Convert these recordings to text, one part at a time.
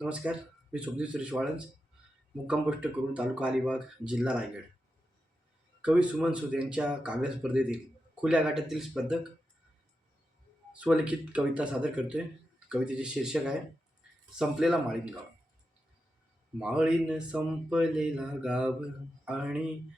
नमस्कार मी सुखदेव सुरेश वाळंज मुक्काम पोस्ट करून तालुका अलिबाग जिल्हा रायगड. कवी सुमन सुद यांच्या काव्य स्पर्धेतील खुल्या गाठातील स्पर्धक स्वलिखित कविता सादर करतोय. कवितेचे शीर्षक आहे संपलेला माळीन गाव माळीन संपलेला गाव आणि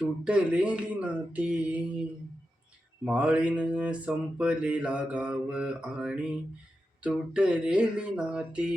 तुटलेली नाती माळीन संपलेला गाव आणि तुटलेली नाती.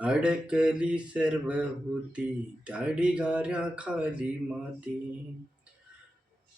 अडकली सर्व होती त्या ढिगाऱ्या खाली माती.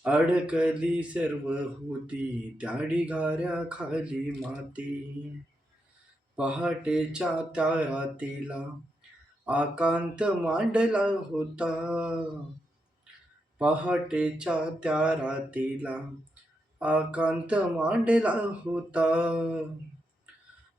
अडकली सर्व होती त्या ढिगाऱ्या खाली माती. पहाटेच्या त्या रातीला आकांत मांडला होता. पहाटेच्या त्या रातीला आकांत मांडला होता.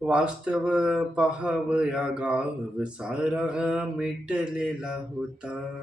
वास्तव पहावया गाव सारा मिटलेला होता.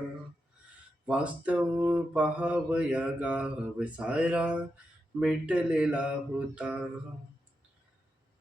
वास्तव पहावया गाव सारा मिटलेला होता.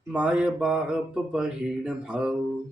माय बाप बहीण भाऊ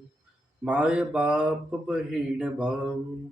माय बाप बहीण भाऊ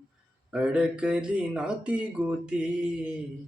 अडकली नाती गोती.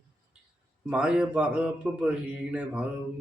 माय बाप बहीण भाऊ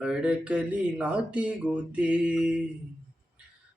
अडकली नाती गोती.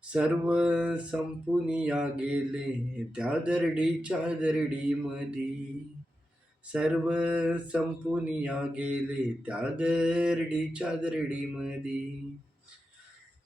सर्व संपून या गेले त्या दरडीच्या दरडी मधी सर्व संपून या गेले त्या दरडीच्या दरडी मधी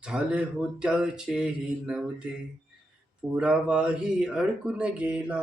झाले होत्याचेही नव्हते पुरावाही अडकून गेला.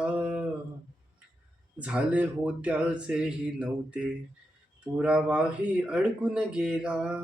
झाले होत्याचेही नव्हते. पुरावाही अडकून गेला.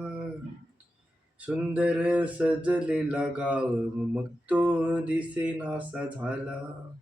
सुंदर सजलेला गाव मग तो दिसेनासा झाला.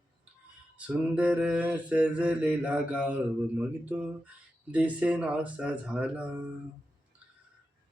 सुंदर सजलेला गाव मग तो दिसेनासा झाला.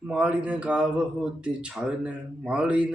माळीन गाव होते छान माळीन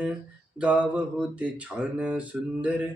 गाव होते छान सुंदर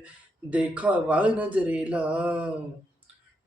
देखावा नजरेला.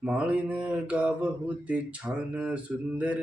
माळीन गाव होते छान सुंदर.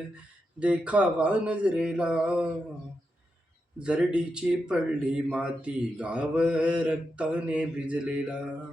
देखावा नजरेला. जरडीची पडली माती गाव रक्ताने भिजलेला.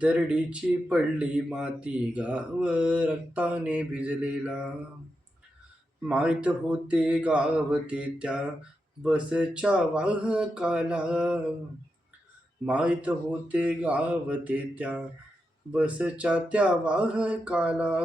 दरडीची पडली माती गाव रक्ताने भिजलेला. माहीत होते गाव ते त्या बसच्या वाहकाला. माहीत होते गाव ते त्या बसच्या त्या वाहकाला.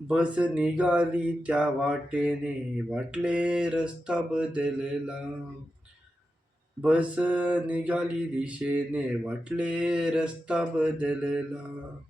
बस निघाली त्या वाटेने वाटले रस्ता बदलला. बस निघाली दिशेने वाटले रस्ता बदलला.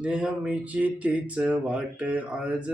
नेहमीची तीच वाट आज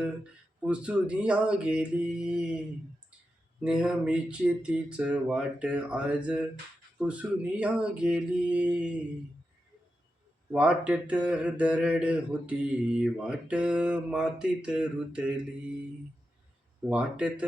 पुसुनिया गेली. नेहमीची तीच वाट आज पुसुनिया गेली. वाटेत दरड होती वाट मातीत रुतली. वाटेत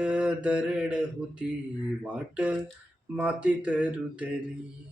दरड होती वाट मातीत रुतली.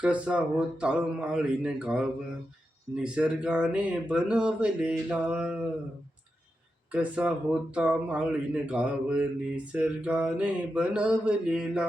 कसा होता माळीन गाव निसर्गाने बनवलेला. कसा होता माळीन गाव निसर्गाने बनवलेला.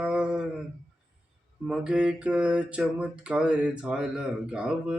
मग एक चमत्कार झाला. गाव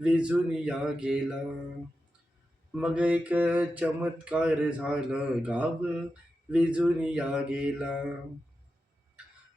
विजून या गेला. मग एक चमत्कार झाला. गाव विजून या गेला.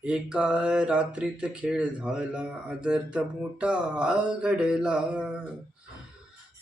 एका रात्रीत खेळ झाला. अनर्थ मोठा हा घडला.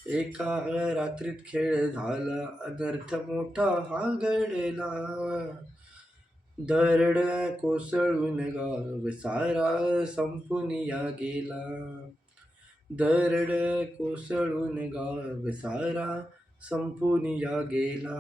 एका रात्रीत खेळ झाला. अनर्थ मोठा हा घडला. दरड कोसळून गाव सारा संपून या गेला. दरड कोसळून गाव सारा संपून या गेला.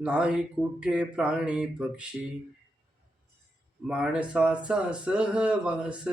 नाही कुठे प्राणी पक्षी माणसाचा सहवास.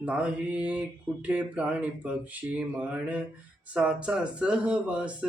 नाही कुठे प्राणी पक्षी माणसाचा सहवास.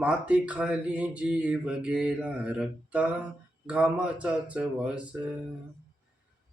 माती खाली जीव गेला रक्ता घामाचाच वास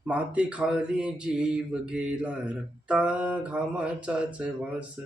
माती खाली जीव गेला रक्ता घामाचाच वास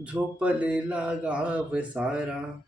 झोपलेला गाव सारा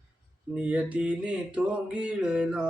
नियतीने तो गिळला.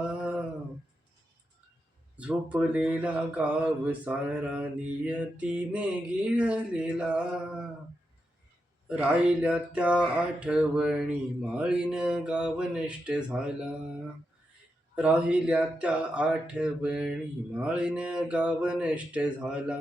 झोपलेला गाव सारा नियतीने गिळलेला. राहिल्या त्या आठवणी माळीन गाव नष्ट झाला. राहिल्या त्या आठवणी माळीन गाव नष्ट झाला.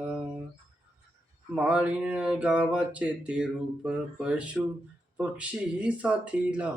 माळीन गावाचे ते रूप पशु पक्षीही साथीला.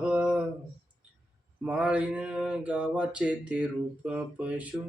माळीन गावाचे ते रूप पशु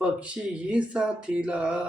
पक्षीही साथीला.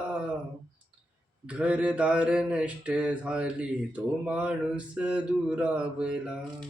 घरदार नष्ट झाली तो माणूस दुरावला.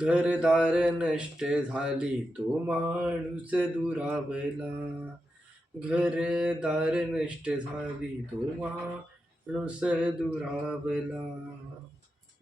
घरदार नष्ट झाली तो माणूस दुरावला. घरदार नष्ट झाली तो माणूस दुरावला.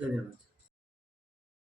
धन्यवाद.